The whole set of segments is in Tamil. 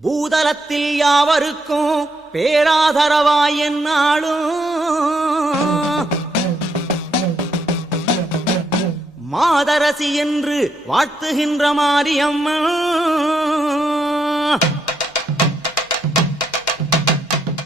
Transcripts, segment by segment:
பூதலத்தில் யாவருக்கும் பேராதரவாய் என்னாலும்? மாதரசி என்று வாழ்த்துகின்ற மாரியம்மன்.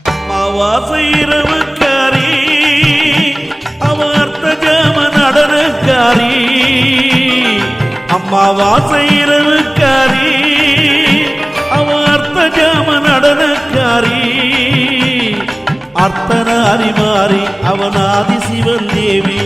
அமாவாசை இரவுக்காரி அவார்த்த ஜாம நடனக்காரி. அம்மாவாசை இரவுக்காரி நடனக்காரி அர்த்தன அறிமாறி அவன் ஆதி சிவன் தேவி.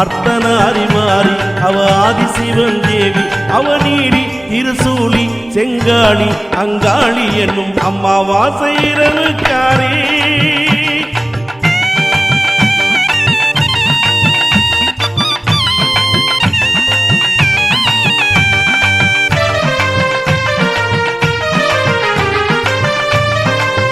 அர்த்தன அறிமாறி அவ ஆதி சிவன் தேவி. அவனீடி இருசூலி செங்காளி அங்காளி என்னும் அம்மாவாசை இரவுக்காரே.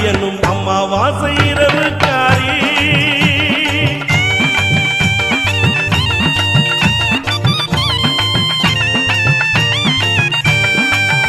அங்காளி என்னும் அம்மா வாச இரவுக்காரி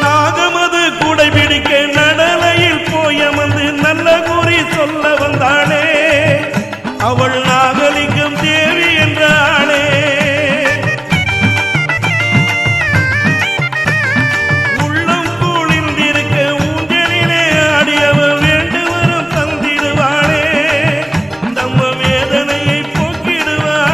நாகமது குடை பிடிக்க நடலையில் போய் அமர்ந்து நல்ல குறி சொல்ல வந்தானே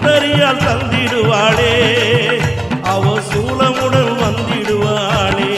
சுந்தரியால் தந்திடுவாளே. அவ சூலமுடன் வந்திடுவாளே.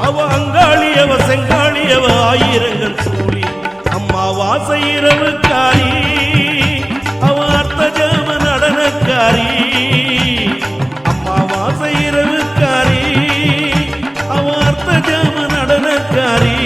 அவ அங்காளியவ செங்காளியவ ஆயிரங்கள் சூழி அம்மா வாச இரவுக்காரி. அவ அர்த்த ஜாம நடனக்காரி. அம்மா வாச இரவுக்காரி. அவ அர்த்த ஜாம நடனக்காரி.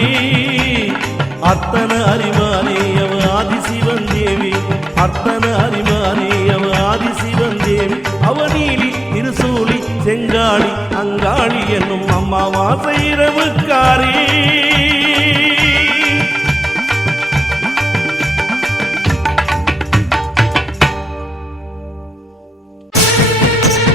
அத்தனை அறிமானி அவ ஆதிசிவன் தேவி. அத்தனை அம்மா வாச இரவுக்காரி.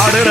ஆடுற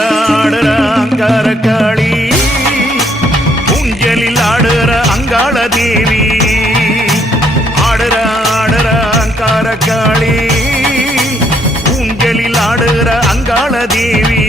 தேவி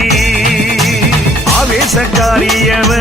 ஆவேசக்காரியவ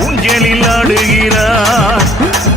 ஊஞ்சலில் ஆடுகிறார்.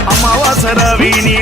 அமாவாசராவினி